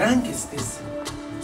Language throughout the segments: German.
krank ist es.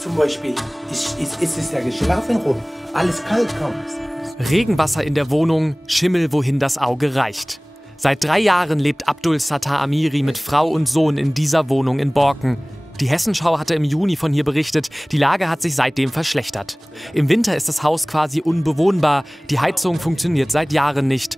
Zum Beispiel, ist, ist, ist es ja geschlafen rum, alles kalt kommt. Regenwasser in der Wohnung, Schimmel, wohin das Auge reicht. Seit drei Jahren lebt Abdul Sattar Amiri mit Frau und Sohn in dieser Wohnung in Borken. Die Hessenschau hatte im Juni von hier berichtet, die Lage hat sich seitdem verschlechtert. Im Winter ist das Haus quasi unbewohnbar, die Heizung funktioniert seit Jahren nicht.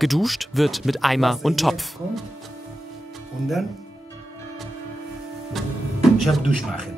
Geduscht wird mit Eimer und Topf. Und dann? Ich habe Dusch machen.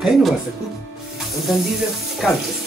Kein Wasser. Und dann diese kaltes.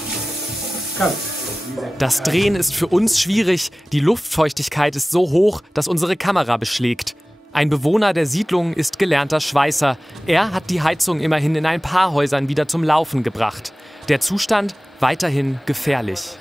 Kalt. Das Drehen ist für uns schwierig. Die Luftfeuchtigkeit ist so hoch, dass unsere Kamera beschlägt. Ein Bewohner der Siedlung ist gelernter Schweißer. Er hat die Heizung immerhin in ein paar Häusern wieder zum Laufen gebracht. Der Zustand weiterhin gefährlich.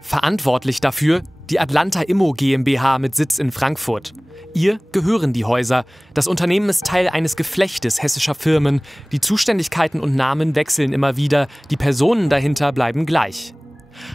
Verantwortlich dafür die Atlanta Immo GmbH mit Sitz in Frankfurt. Ihr gehören die Häuser. Das Unternehmen ist Teil eines Geflechtes hessischer Firmen. Die Zuständigkeiten und Namen wechseln immer wieder, die Personen dahinter bleiben gleich.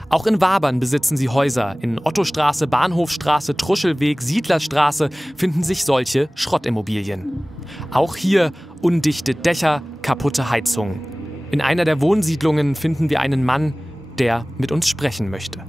Auch in Wabern besitzen sie Häuser. In Ottostraße, Bahnhofstraße, Truschelweg, Siedlerstraße finden sich solche Schrottimmobilien. Auch hier undichte Dächer, kaputte Heizungen. In einer der Wohnsiedlungen finden wir einen Mann, der mit uns sprechen möchte.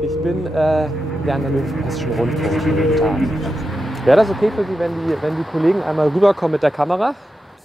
Ich bin äh, Werner Löw vom Hessischen Rundfunk. Guten Tag. Wäre das okay für Sie, wenn die, wenn die Kollegen einmal rüberkommen mit der Kamera?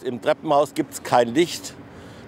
Im Treppenhaus gibt es kein Licht.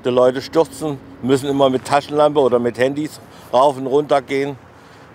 Die Leute stürzen, müssen immer mit Taschenlampe oder mit Handys rauf und runter gehen.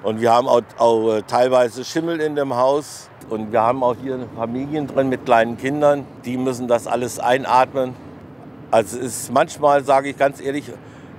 Und wir haben auch, auch äh, teilweise Schimmel in dem Haus. Und wir haben auch hier Familien drin mit kleinen Kindern. Die müssen das alles einatmen. Also es ist manchmal, sage ich ganz ehrlich,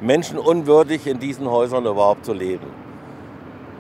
menschenunwürdig in diesen Häusern überhaupt zu leben.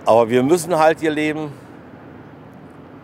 Aber wir müssen halt hier leben.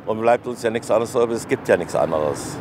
Und bleibt uns ja nichts anderes übrig. Es gibt ja nichts anderes.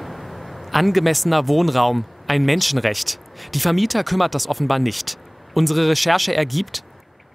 Angemessener Wohnraum, ein Menschenrecht. Die Vermieter kümmert das offenbar nicht. Unsere Recherche ergibt,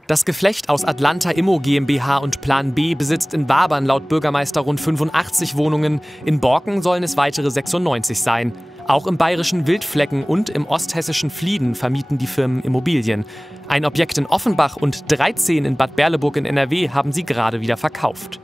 das Geflecht aus Atlanta Immo GmbH und Plan B besitzt in Wabern laut Bürgermeister rund 85 Wohnungen. In Borken sollen es weitere 96 sein. Auch im bayerischen Wildflecken und im osthessischen Flieden vermieten die Firmen Immobilien. Ein Objekt in Offenbach und 13 in Bad Berleburg in NRW haben sie gerade wieder verkauft.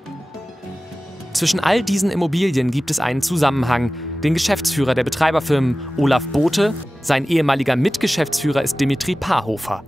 Zwischen all diesen Immobilien gibt es einen Zusammenhang. Den Geschäftsführer der Betreiberfirmen Olaf Bote, sein ehemaliger Mitgeschäftsführer ist Dimitri Paarhofer.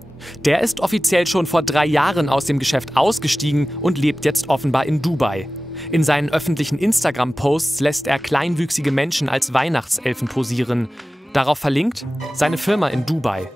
Der ist offiziell schon vor drei Jahren aus dem Geschäft ausgestiegen und lebt jetzt offenbar in Dubai. In seinen öffentlichen Instagram-Posts lässt er kleinwüchsige Menschen als Weihnachtselfen posieren. Darauf verlinkt seine Firma in Dubai.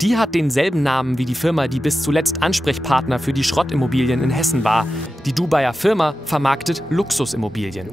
Die hat denselben Namen wie die Firma, die bis zuletzt Ansprechpartner für die Schrottimmobilien in Hessen war. Die Dubaier Firma vermarktet Luxusimmobilien.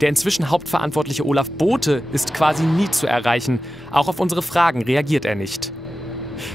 Der inzwischen hauptverantwortliche Olaf Bote ist quasi nie zu erreichen. Auch auf unsere Fragen reagiert er nicht.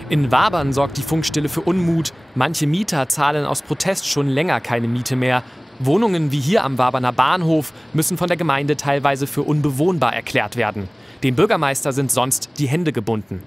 In Wabern sorgt die Funkstille für Unmut. Manche Mieter zahlen aus Protest schon länger keine Miete mehr. Wohnungen wie hier am Waberner Bahnhof müssen von der Gemeinde teilweise für unbewohnbar erklärt werden. Dem Bürgermeister sind sonst die Hände gebunden.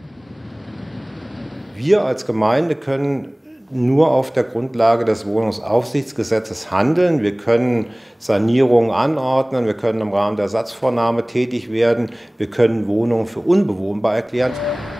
Wir als Gemeinde können nur auf der Grundlage des Wohnungsaufsichtsgesetzes handeln. Wir können Sanierungen anordnen, wir können im Rahmen der Satzvornahme tätig werden, wir können Wohnungen für unbewohnbar erklären.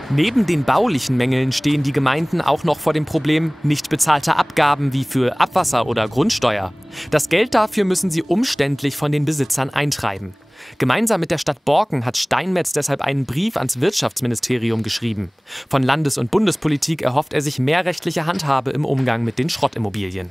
Neben den baulichen Mängeln stehen die Gemeinden auch noch vor dem Problem nicht bezahlter Abgaben wie für Abwasser oder Grundsteuer. Das Geld dafür müssen sie umständlich von den Besitzern eintreiben. Gemeinsam mit der Stadt Borken hat Steinmetz deshalb einen Brief ans Wirtschaftsministerium geschrieben. Von Landes- und Bundespolitik erhofft er sich mehr rechtliche Handhabe im Umgang mit den Schrottimmobilien.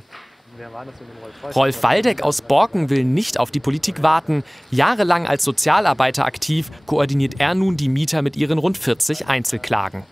Rolf Waldeck aus Borken will nicht auf die Politik warten. Jahrelang als Sozialarbeiter aktiv, koordiniert er nun die Mieter mit ihren rund 40 Einzelklagen.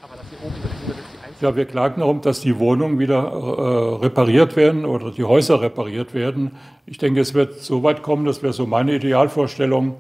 Ja, wir klagen darum, dass die Wohnungen wieder äh, repariert werden oder die Häuser repariert werden. Ich denke, es wird so weit kommen, das wäre so meine Idealvorstellung,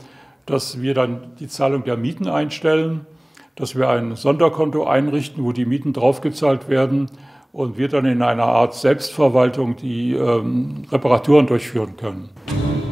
dass wir dann die Zahlung der Mieten einstellen, dass wir ein Sonderkonto einrichten, wo die Mieten draufgezahlt werden und wir dann in einer Art Selbstverwaltung die ähm, Reparaturen durchführen können.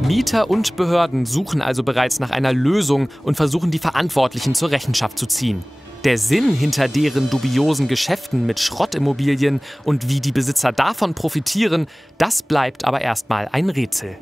Mieter und Behörden suchen also bereits nach einer Lösung und versuchen die Verantwortlichen zur Rechenschaft zu ziehen. Der Sinn hinter deren dubiosen Geschäften mit Schrottimmobilien und wie die Besitzer davon profitieren, das bleibt aber erstmal ein Rätsel.